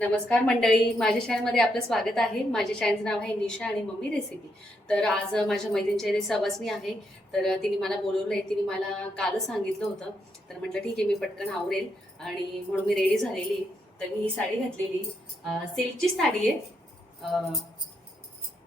नमस्कार मंडळी माझ्या शाळेमध्ये आपलं स्वागत आहे. माझ्या शाळेचं नाव आहे निशा आणि मम्मी रेसिपी तर आज माझ्या मैत्रिणीच्या इथे सवासणी आहे. तर तिने मला बोलवलं आहे तिने मला कालच सांगितलं होतं. तर म्हटलं ठीक आहे मी पटकन आवरेल आणि म्हणून मी रेडी झालेली तर मी ही साडी घातलेली सिल्कची साडी आहे.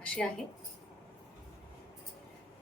अशी आहे.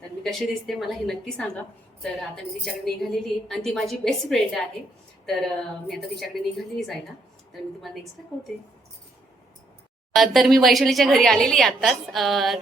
तर मी कशी दिसते मला हे नक्की सांगा. तर आता मी तिच्याकडे निघालेली आणि ती माझी बेस्ट फ्रेंड आहे. तर मी आता तिच्याकडे निघालेली जायला. तर मी तुम्हाला नेक्स्ट दाखवते. तर मी वैशालीच्या घरी आलेली आताच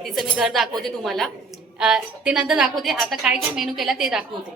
तिचं मी घर दाखवते तुम्हाला. ते नंतर दाखवते. आता काय काय मेनू केला ते दाखवते.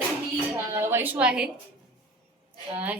तर ही वैशू आहे.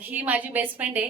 ही माझी बेस्ट फ्रेंड आहे.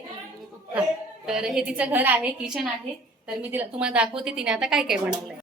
तर हे तिचं घर आहे किचन आहे. तर मी तिला तुम्हाला दाखवते तिने आता काय काय बनवलंय.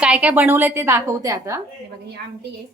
काय काय बनवलंय ते दाखवते आता. बघा ही आमटी आहे.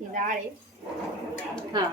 ही डाळ आहे. हा.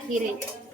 खीर आहे.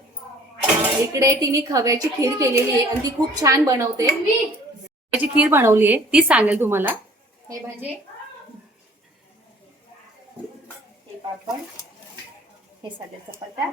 इकडे तिने खव्याची खीर केलेली आहे आणि ती खूप छान बनवते. खव्याची खीर बनवली आहे. ती सांगेल तुम्हाला. हे भजे. हे पापड. हे साध्या चपात्या.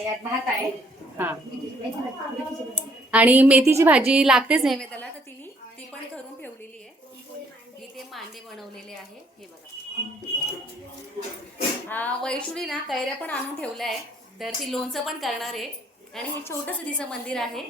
यात भात आहे. हा. आणि मेथीची भाजी लागतेच नैवेद्याला तर तिने ती पण करून ठेवलेली आहे. इथे मांडे बनवलेले आहे. हे बघा. हा, वैष्णवी ना कैऱ्या पण आणून ठेवल्या आहे. तर ती लोणचं पण करणार आहे. आणि हे छोटंसं तिचं मंदिर आहे.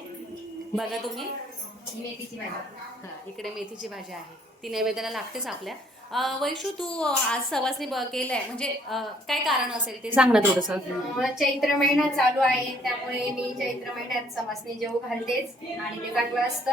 बघा तुम्ही. ही मेथीची भाजी. हा इकडे मेथीची भाजी आहे. ती नैवेद्याला लागतेच आपल्या. अं, वैशू तू आज सवासणी ब- केलंय. म्हणजे काय कारण असेल ते? सांग ना थोडस. चैत्र महिना चालू आहे. त्यामुळे मी चैत्र महिन्यात सवासणी जेव घालतेच. आणि ते चांगलं असतं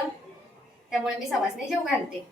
त्यामुळे मी सवासणी जेव घालते.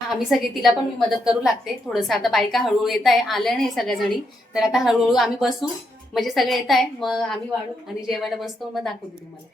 आम्ही सगळी तिला पण मी मदत करू लागते. थोडंसं आता बायका हळूहळू येत आहे. आल्या नाही सगळ्याजणी. तर आता हळूहळू आम्ही बसू. म्हणजे सगळे येत आहे. मग आम्ही वाढू आणि जेवायला बसतो मग दाखवते तुम्हाला.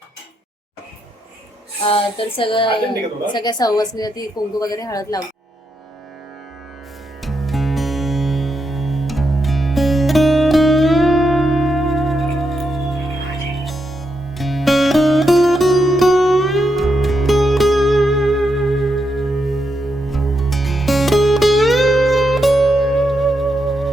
अं, तर सगळं सगळ्या सवसनी ती कुंकू वगैरे हळद लावतो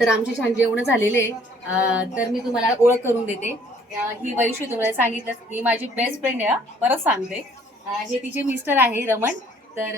तर आमचे छान जेवण झालेले आहे. तर मी तुम्हाला ओळख करून देते. ही वैशू तुम्हाला सांगितलं ही माझी बेस्ट फ्रेंड आहे परत सांगते. हे तिचे मिस्टर आहे रमण. तर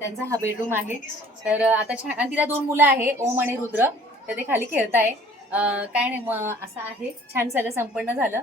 त्यांचा हा बेडरूम आहे. तर आता छान आणि तिला दोन मुलं आहे ओम आणि रुद्र. तर ते खाली खेळताय. आहे काय नाही मग असं आहे. छान सगळं संपन्न झालं.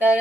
तर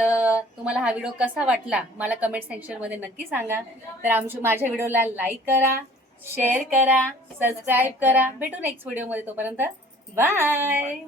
तुम्हाला हा व्हिडिओ कसा वाटला मला कमेंट सेक्शनमध्ये नक्की सांगा. तर आमच्या माझ्या व्हिडिओला लाईक करा. शेअर करा सबस्क्राईब करा. भेटू नेक्स्ट व्हिडिओमध्ये तोपर्यंत. बाय